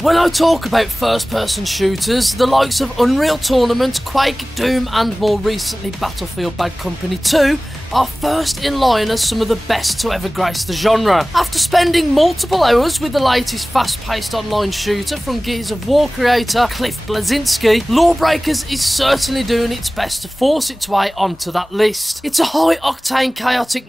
When I talk about first person shooters, the likes of Unreal Tournament, Quake, Doom, and more recently Battlefield Bad Company 2 are first in line as some of the best to ever grace the genre. After spending multiple hours with the latest fast paced online shooter from Gears of War creator Cliff Bleszinski, Lawbreakers is certainly doing its best to force its way onto that list. It's a high octane chaotic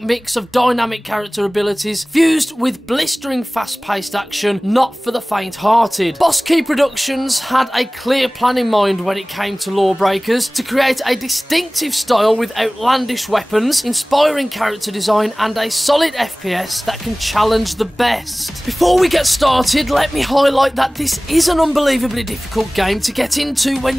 mix of dynamic character abilities fused with blistering fast paced action, not for the faint hearted. Boss Key Productions had a clear plan in mind when it came to Lawbreakers to create a distinctive style with outlandish weapons, inspiring character design, and a solid FPS that can challenge the best. Before we get started, let me highlight that this is an unbelievably difficult game to get into when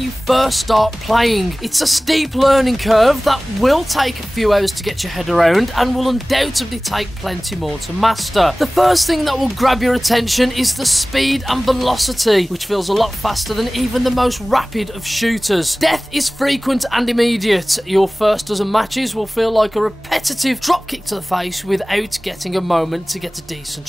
you first start playing. It's a steep learning curve that will take a few hours to get your head around and will undoubtedly take plenty more to master. The first thing that will grab your attention is the speed and velocity which feels a lot faster than even the most rapid of shooters. Death is frequent and immediate. Your first dozen matches will feel like a repetitive dropkick to the face without getting a moment to get a decent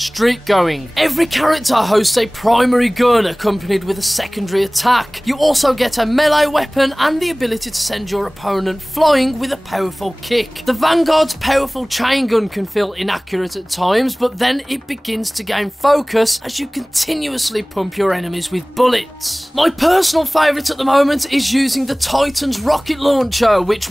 streak going. Every character hosts a primary gun accompanied with a secondary attack. You also get a melee weapon and the ability to send your opponent flying with a powerful kick. The Vanguard's powerful chain gun can feel inaccurate at times, but then it begins to gain focus as you continuously pump your enemies with bullets. My personal favourite at the moment is using the Titan's rocket launcher, which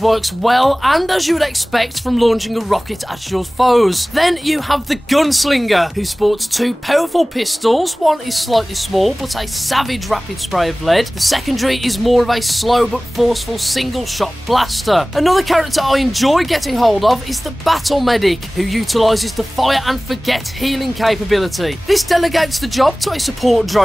works well and as you would expect from launching a rocket at your foes. Then you have the Gunslinger, who sports two powerful pistols. One is slightly small, but a savage rapid spray of lead. The secondary is more of a slow but forceful single shot blaster. Another character I enjoy getting hold of is the Battle Medic, who utilises the fire and forget healing capability. This delegates the job to a support drone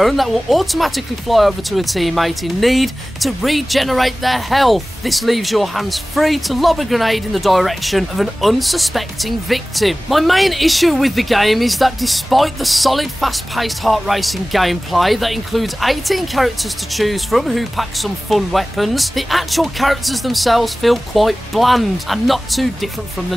drone that will automatically fly over to a teammate in need to regenerate their health. This leaves your hands free to lob a grenade in the direction of an unsuspecting victim. My main issue with the game is that despite the solid fast-paced heart racing gameplay that includes 18 characters to choose from who pack some fun weapons, the actual characters themselves feel quite bland and not too different from the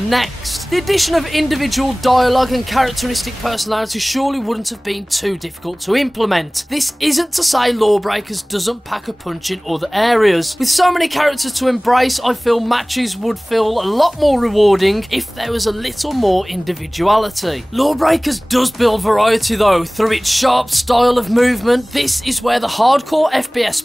next. The addition of individual dialogue and characteristic personality surely wouldn't have been too difficult to implement. This isn't to say Lawbreakers doesn't pack a punch in other areas. With so many characters to embrace, I feel matches would feel a lot more rewarding if there was a little more individuality. Lawbreakers does build variety though, through its sharp style of movement, this is where the hardcore FPS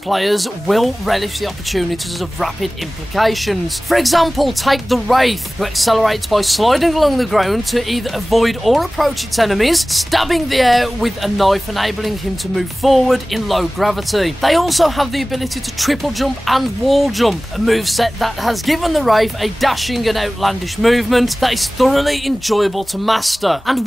players will relish the opportunities of rapid implications. For example, take the Wraith, who accelerates by sliding along the ground to either avoid or approach its enemies, stabbing the air with a knife enabling him to move forward in low gravity. They also have the ability to triple jump and wall jump, a move set that has given the Wraith a dashing and outlandish movement that is thoroughly enjoyable to master. And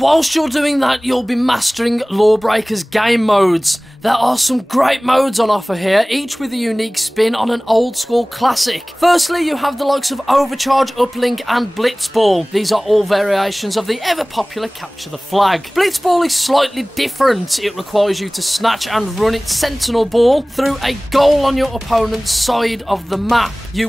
whilst you're doing that, you'll be mastering Lawbreaker's game modes. There are some great modes on offer here, each with a unique spin on an old school classic. Firstly, you have the likes of Overcharge, Uplink, and Blitzball. These are all variations of the ever popular Capture the Flag. Blitzball is slightly different. It requires you to snatch and run its Sentinel Ball through a goal on your opponent's side of the map. You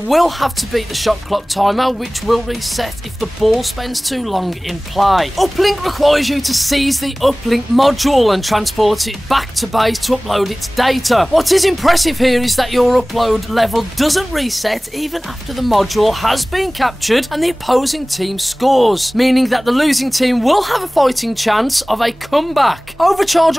will have to beat the shot clock timer, which will reset if the ball spends too long in play. Uplink requires you to seize the Uplink module and transport it back to base to upload its data. What is impressive here is that your upload level doesn't reset even after the module has been captured and the opposing team scores, meaning that the losing team will have a fighting chance of a comeback. Overcharge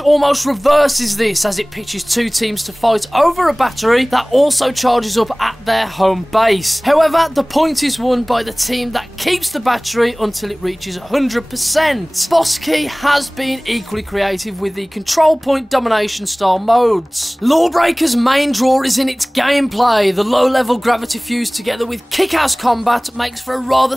almost reverses this as it pitches two teams to fight over a battery that also charges up at their home base. However, the point is won by the team that keeps the battery until it reaches 100%. Boss Key has been equally creative with the control point domination modes. Lawbreaker's main draw is in its gameplay. The low level gravity fused together with kick-ass combat makes for a rather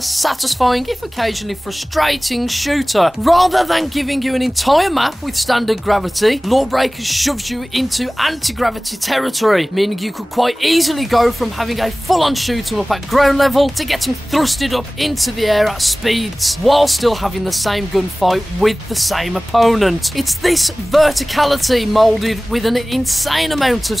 satisfying, if occasionally frustrating, shooter. Rather than giving you an entire map with standard gravity, Lawbreaker shoves you into anti-gravity territory, meaning you could quite easily go from having a full on shoot 'em up at ground level to getting thrusted up into the air at speeds while still having the same gunfight with the same opponent. It's this verticality moulded with an insane amount of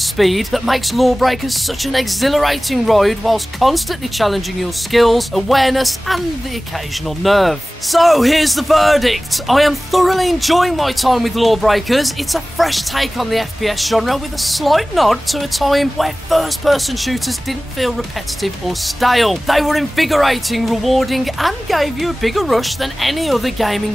speed that makes Lawbreakers such an exhilarating ride whilst constantly challenging your skills, awareness, and the occasional nerve. So here's the verdict. I am thoroughly enjoying my time with Lawbreakers. It's a fresh take on the FPS genre with a slight nod to a time where first person shooters didn't feel repetitive or stale. They were invigorating, rewarding, and gave you a bigger rush than any other gaming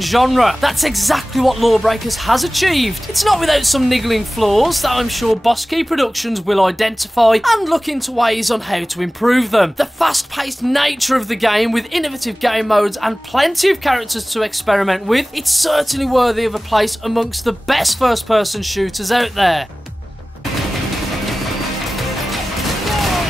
genre. That's exactly what Lawbreakers has achieved. It's not without some niggling flaws that I'm sure Boss Key Productions will identify and look into ways on how to improve them. The fast paced nature of the game with innovative game modes and plenty of characters to experiment with, it's certainly worthy of a place amongst the best first person shooters out there.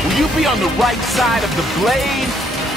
Will you be on the right side of the blade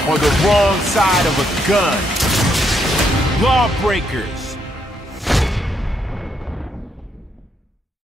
or the wrong side of a gun? Lawbreakers.